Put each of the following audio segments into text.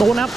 ดนครับ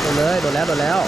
โดนเลยโดนแล้วโดนแล้ว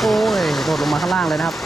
โอ้ยโดดลงมาข้างล่างเลยนะครับ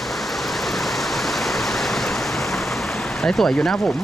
ใช้สวยอยู่นะครับผม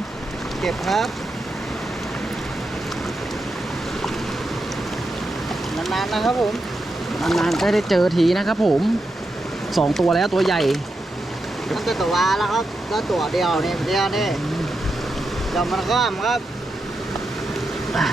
เก็บครับ นานๆนะครับผม นานๆก็ได้เจอทีนะครับผม สองตัวแล้วตัวใหญ่ตั้งแต่ตัววาแล้วครับก็ตัวเดียวนี่เดียวนี่เดี๋ยวมันข้ามครับ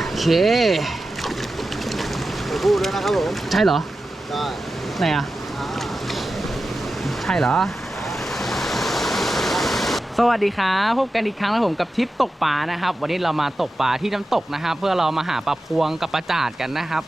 โอเคตัวผู้ด้วยนะครับผมใช่เหรอก็ไหนอะใช่เหรอ สวัสดีครับพบกันอีกครั้งแล้วผมกับทริปตกปลานะครับ วันนี้เรามาตกปลาที่น้ำตกนะครับ เพื่อเรามาหาปลาพวงกับปลาจาดกันนะครับ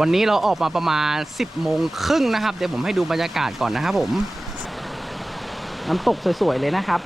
วันนี้เราออกมาประมาณ 10โมงครึ่งนะครับ เดี๋ยวผมให้ดูบรรยากาศก่อนนะครับผม น้ำตกสวยๆเลยนะครับ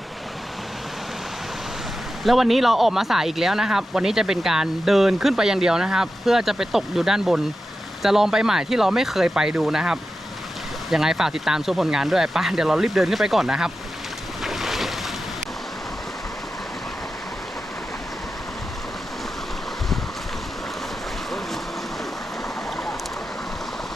แล้ววันนี้เราออกมาสายอีกแล้วนะครับ วันนี้จะเป็นการเดินขึ้นไปอย่างเดียวนะครับ เพื่อจะไปตกอยู่ด้านบน จะลองไปใหมายที่เราไม่เคยไปดูนะครับยังไงฝากติดตามชมผลงานด้วยป่ะเดี๋ยวเรารีบเดินขึ้นไปก่อนนะครับ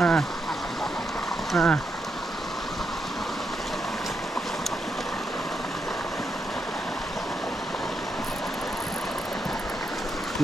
อ่า อ่า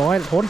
ร้อยพ้น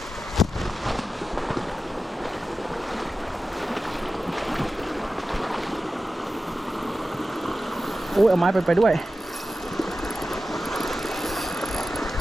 โอ้ยเอาไม้ไปไปด้วย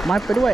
ไม้ไปด้วย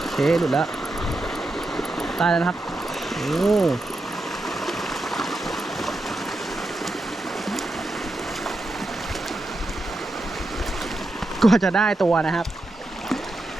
โอเคหลุดแล้ว ได้แล้วนะครับ โอ้ก็จะได้ตัวนะครับ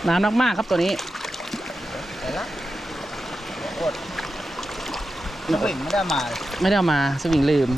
น้ำมาก ๆ ครับตัวนี้เห็นละอดน้ำผึ้งไม่ได้มาเลยไม่ได้เอามาสวิงลืม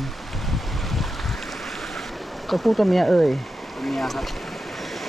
ตัวผู้ตัวเมียเอ่ยตัวเมียครับ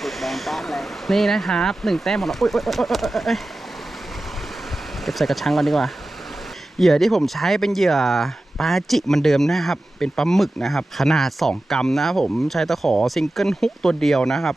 ฝึกแดงป้านเลยนี่นะครับหนึ่งแต้มของเราโอ้ยโอ้ยโอ้ยโอ้ยโอ้ยโอ้ย เก็บใส่กระชังก่อนดีกว่า เหยื่อที่ผมใช้เป็นเหยื่อปลาจิเหมือนเดิมนะครับ เป็นปลาหมึกนะครับ ขนาด 2 กรัมนะครับผมใช้ตะขอซิงเกิลฮุกตัวเดียวนะครับ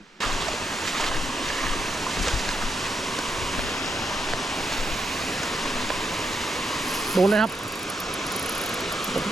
โดนเลยครับ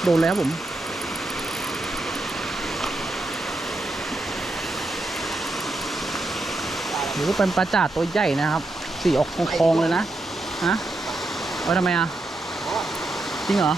โดนแล้วผม หรือเป็นปลาจ่าตัวใหญ่นะครับ สีออกทองๆเลยนะ ฮะ ไว้ทำไมอะจริงเหรอ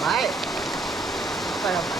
ไม่ไปทำไม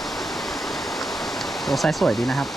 ตัวไซส์สวยดีนะครับ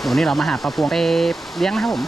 เดี๋ยววันนี้เรามาหาปลาพวงไปเลี้ยงนะครับผม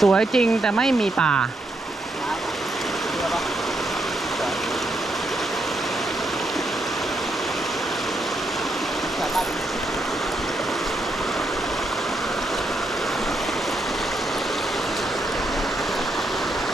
สวยจริงแต่ไม่มีปลาน้ำอะเรือปะจ่า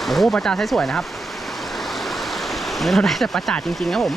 โอ้โหปลาจาดไซส์สวยนะครับนนี้เราได้แต่ปลาจาจริงๆครับผม